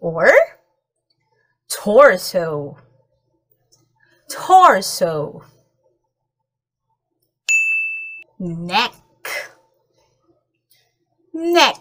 or? Torso. Torso. Neck. Neck.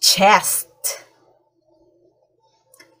Chest.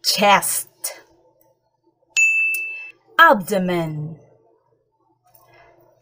Chest. Abdomen.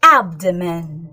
Abdomen.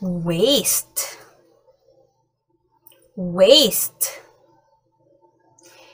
Waist waist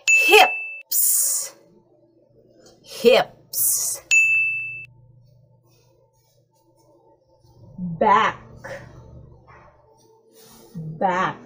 hips hips back back.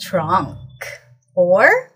Trunk or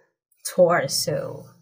torso